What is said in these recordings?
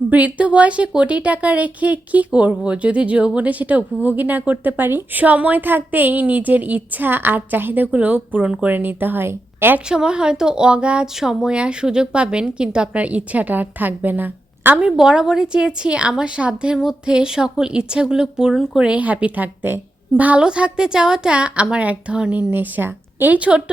বৃদ্ধ বয়সে কোটি টাকা রেখে কি করব? যদি যৌবনে সেটা উপভোগী না করতে পারি? সময় থাকতেই নিজের ইচ্ছা আর চাহিদাগুলো পূরণ করে নিতে হয়। এক সময় হয়তো অগাধ সময় আর সুযোগ পাবেন, কিন্তু আপনার ইচ্ছাটা আর থাকবে না। আমি বরাবরই চেয়েছি আমার সাধ্যের মধ্যে সকল ইচ্ছাগুলো পূরণ করে হ্যাপি থাকতে। ভালো থাকতে চাওয়াটা আমার এক ধরনের নেশা। এই ছোট্ট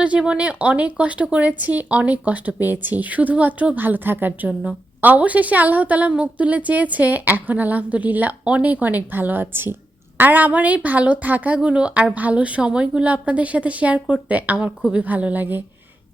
জীবনে অনেক কষ্ট করেছি, অনেক কষ্ট পেয়েছি, শুধুমাত্র ভালো থাকার জন্য। অবশেষে আল্লাহ তালা মুখ তুলে চেয়েছে, এখন আলহামদুলিল্লাহ অনেক অনেক ভালো আছি। আর আমার এই ভালো থাকাগুলো আর ভালো সময়গুলো আপনাদের সাথে শেয়ার করতে আমার খুবই ভালো লাগে।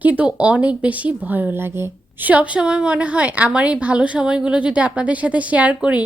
কিন্তু অনেক বেশি ভয়ও লাগে। সব সময় মনে হয় আমার এই ভালো সময়গুলো যদি আপনাদের সাথে শেয়ার করি,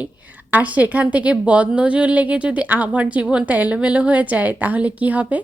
আর সেখান থেকে বদনজর লেগে যদি আমার জীবনটা এলোমেলো হয়ে যায়, তাহলে কি হবে?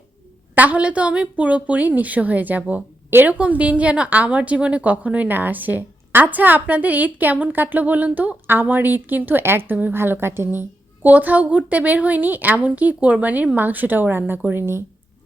তাহলে তো আমি পুরোপুরি নিঃস্ব হয়ে যাব। এরকম দিন যেন আমার জীবনে কখনোই না আসে। আচ্ছা আপনাদের ঈদ কেমন কাটলো বলুন তো? আমার ঈদ কিন্তু একদমই ভালো কাটেনি। কোথাও ঘুরতে বের হয়নি এমনকি কোরবানির মাংসটাও রান্না করিনি।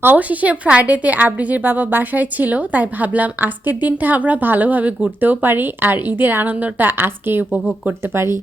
অবশেষে ফ্রাইডেতে আবরিজের বাবা বাসায় ছিল, তাই ভাবলাম আজকের দিনটা আমরা ভালোভাবে ঘুরতেও পারি আর ঈদের আনন্দটা আজকেই উপভোগ করতে পারি।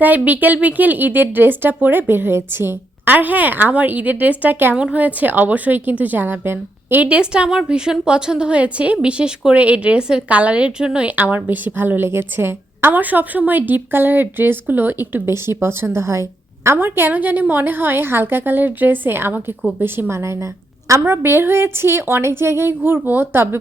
তাই বিকেল বিকেল ঈদের ড্রেসটা পরে বের হয়েছি। আর হ্যাঁ আমার ঈদের ড্রেসটা কেমন হয়েছে অবশ্যই কিন্তু জানাবেন। এই ড্রেসটা আমার ভীষণ পছন্দ হয়েছে, বিশেষ করে এই ড্রেসের কালারের জন্যই আমার বেশি ভালো লেগেছে। আমার সবসময় ডিপ কালারের ড্রেসগুলো একটু বেশি পছন্দ হয়। আমার কেন জানি মনে হয় হালকা কালারের ড্রেসে আমাকে খুব বেশি মানায় না। আমরা বের হয়েছি, অনেক জায়গায় ঘুরবো, তবে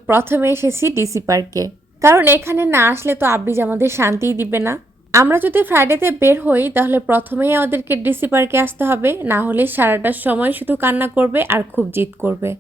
প্রথমে এসেছি ডিসি পার্কে। কারণ এখানে না আসলে তো আব্রিজ আমাদের শান্তিই দিবে না। আমরা যদি ফ্রাইডেতে বের হই, তাহলে প্রথমেই আমাদেরকে ডিসি পার্কে আসতে হবে, না হলে সারাটার সময় শুধু কান্না করবে আর খুব জিদ করবে।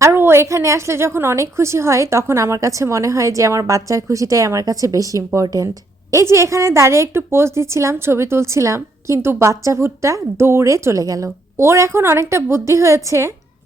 আর ও এখানে আসলে যখন অনেক খুশি হয়, তখন আমার কাছে মনে হয় যে আমার বাচ্চার খুশিটাই আমার কাছে বেশি ইম্পর্টেন্ট এই যে এখানে দাঁড়িয়ে একটু পোজ দিচ্ছিলাম, ছবি তুলছিলাম, কিন্তু বাচ্চা ভূতটা দৌড়ে চলে গেল। ওর এখন অনেকটা বুদ্ধি হয়েছে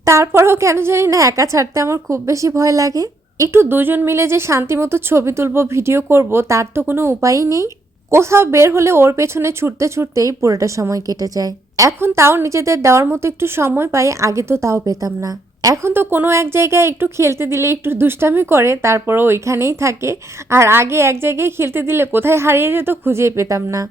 তারপরেও কেন জানি না একা ছাড়তে আমার খুব বেশি ভয় লাগে। একটু দুজন মিলে যে শান্তিমতো ছবি তুলবো ভিডিও করব, তার তো কোনো উপায়ই নেই। কোথাও বের হলে ওর পেছনে ছুটতে ছুটতেই পুরোটা সময় কেটে যায়। এখন তাও নিজেদের দেওয়ার মতো একটু সময় পাই, আগে তো তাও পেতাম না। এখন তো কোনো এক জায়গায় একটু খেলতে দিলে একটু দুষ্টামি করে, তারপরও ওইখানেই থাকে। আর আগে এক জায়গায় খেলতে দিলে কোথায় হারিয়ে যেত খুঁজেই পেতাম না।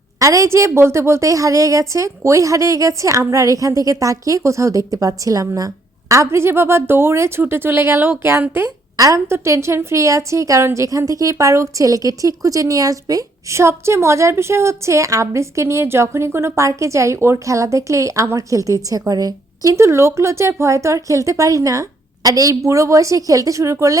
আর এই যে বলতে বলতেই হারিয়ে গেছে, কই হারিয়ে গেছে আমরা আর এখান থেকে তাকিয়ে কোথাও দেখতে পাচ্ছিলাম না। আবরিজে বাবা দৌড়ে ছুটে চলে গেল ওকে আনতে। আর আমি তো টেনশন ফ্রি আছি কারণ যেখান থেকেই পারুক ছেলেকে ঠিক খুঁজে নিয়ে আসবে। সবচেয়ে মজার বিষয় হচ্ছে আবরিজকে নিয়ে যখনই কোনো পার্কে যাই, ওর খেলা দেখলেই আমার খেলতে ইচ্ছে করে। কিন্তু লোক লজ্জার ভয়ে তো আর খেলতে পারি না। আর এই বুড়ো বয়সে খেলতে শুরু করলে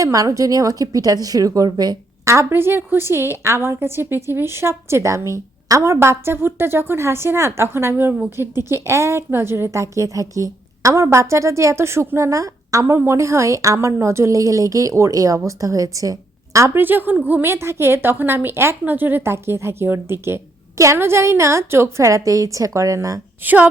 মানুষজনই আমাকে পিটাতে শুরু করবে। আবরিজের খুশি আমার কাছে পৃথিবীর সবচেয়ে দামি। আমার বাচ্চা ভুট্টা যখন হাসে না, তখন আমি ওর মুখের দিকে এক নজরে তাকিয়ে থাকি। আমার বাচ্চাটা যে এত শুকনা না, আমার মনে হয় আমার নজর লেগে লেগেই ওর এই অবস্থা হয়েছে। আবরি যখন ঘুমিয়ে থাকে, তখন আমি এক নজরে তাকিয়ে থাকি ওর দিকে। কেন জানি না, চোখ ফেরাতে ইচ্ছে করে না। সব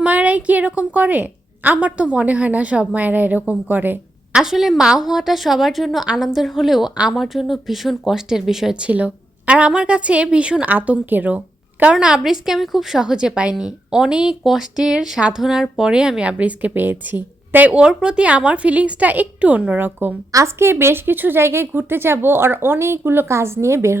মায়েরাই কি এরকম করে? আমার তো মনে হয় না সব মায়েরা এরকম করে। আসলে মা হওয়াটা সবার জন্য আনন্দের হলেও আমার জন্য ভীষণ কষ্টের বিষয় ছিল। আর আমার কাছে ভীষণ আতঙ্কেরও। কারণ আবরিজকে আমি খুব সহজে পাইনি। অনেক কষ্টের সাধনার পরে আমি আবরিজকে পেয়েছি। তাই ওর প্রতি আমার ফিলিংসটা একটু অন্যরকম। আজকে বেশ কিছু জায়গায় ঘুরতে যাব আর অনেকগুলো কাজ নিয়ে বের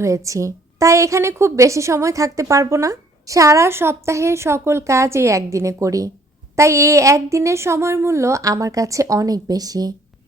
হয়েছি। তাই এখানে খুব বেশি সময় থাকতে পারব না। সারা সপ্তাহে সকল কাজ এই একদিনে করি। তাই এই একদিনের সময়ের মূল্য আমার কাছে অনেক বেশি।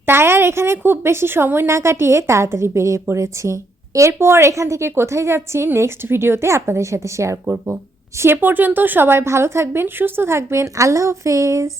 তাই আর এখানে খুব বেশি সময় না কাটিয়ে তাড়াতাড়ি বেরিয়ে পড়েছি। এরপর এখান থেকে কোথায় যাচ্ছি নেক্সট ভিডিওতে আপনাদের সাথে শেয়ার করব। সে পর্যন্ত সবাই ভালো থাকবেন, সুস্থ থাকবেন। আল্লাহ হাফেজ।